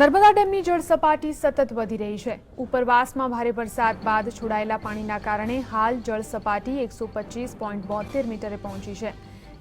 નર્મદા ડેમની જળ સપાટી સતત વધી રહી છે. ઉપરવાસમાં ભારે વરસાદ બાદ છોડાયેલા પાણીના કારણે હાલ જળ સપાટી એકસો પચીસ પોઈન્ટ બોતેર મીટરે પહોંચી છે.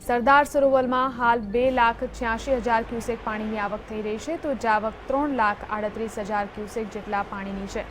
સરદાર સરોવરમાં હાલ બે લાખ છ્યાસી હજાર ક્યુસેક પાણીની આવક થઈ રહી છે, તો જાવક ત્રણ લાખ આડત્રીસ હજાર ક્યુસેક જેટલા પાણીની છે.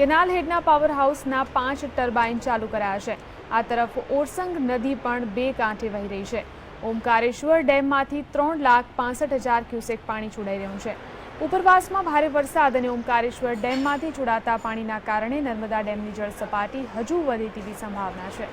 કેનાલ હેડના પાવર હાઉસના પાંચ ટર્બાઇન ચાલુ કરાયા છે. આ તરફ ઓરસંગ નદી પણ બે કાંઠે વહી રહી છે. ઓમકારેશ્વર ડેમમાંથી ત્રણ લાખ પાસઠ હજાર ક્યુસેક પાણી છોડાઈ રહ્યું છે. ઉપરવાસમાં ભારે વરસાદ અને ઓમકારેશ્વર ડેમમાંથી છોડાતા પાણીના કારણે નર્મદા ડેમની જળ સપાટી હજુ વધે તેવી સંભાવના છે.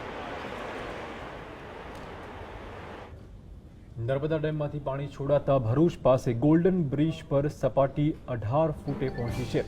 નર્મદા ડેમમાંથી પાણી છોડાતા ભરૂચ પાસે ગોલ્ડન બ્રિજ પર સપાટી અઢાર ફૂટે પહોંચી છે.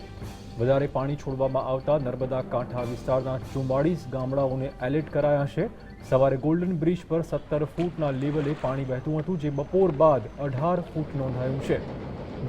વધારે પાણી છોડવામાં આવતા નર્મદા કાંઠા વિસ્તારના ચુમ્માળીસ ગામડાઓને એલર્ટ કરાયા છે. સવારે ગોલ્ડન બ્રિજ પર સત્તર ફૂટના લેવલે પાણી વહેતું હતું, જે બપોર બાદ અઢાર ફૂટ નોંધાયું છે.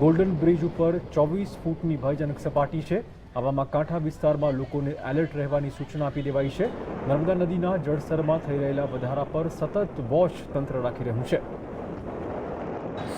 ગોલ્ડન બ્રિજ ઉપર ચોવીસ ફૂટની ભયજનક સપાટી છે. આવામાં કાંઠા વિસ્તારમાં લોકોને એલર્ટ રહેવાની સૂચના આપી દેવાઈ છે. નર્મદા નદીના જળસ્તરમાં થઈ રહેલા વધારા પર સતત વોચ તંત્ર રાખી રહ્યું છે.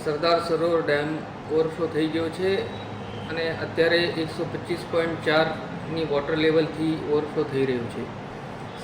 સરદાર સરોવર ડેમ ઓવરફ્લો થઈ ગયો છે અને અત્યારે એકસો પચીસ પોઈન્ટ ચારની વોટર લેવલથી ઓવરફ્લો થઈ રહ્યું છે.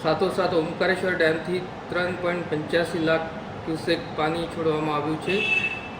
સાથોસાથ ઓમકારેશ્વર ડેમથી ત્રણ પોઈન્ટ પંચ્યાસી લાખ ક્યુસેક પાણી છોડવામાં આવ્યું છે.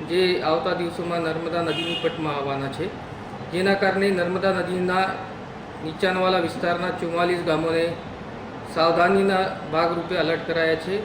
જે આવતા દિવસોમાં નર્મદા નદીની પટમાં આવવાના છે. જેના કારણે નર્મદા નદીના નીચાણવાળા વિસ્તારના ચુમ્માલીસ ગામોને સાવધાનીના ભાગરૂપે અલર્ટ કરાયા છે.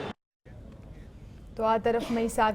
તો આ તરફ મહીસાગર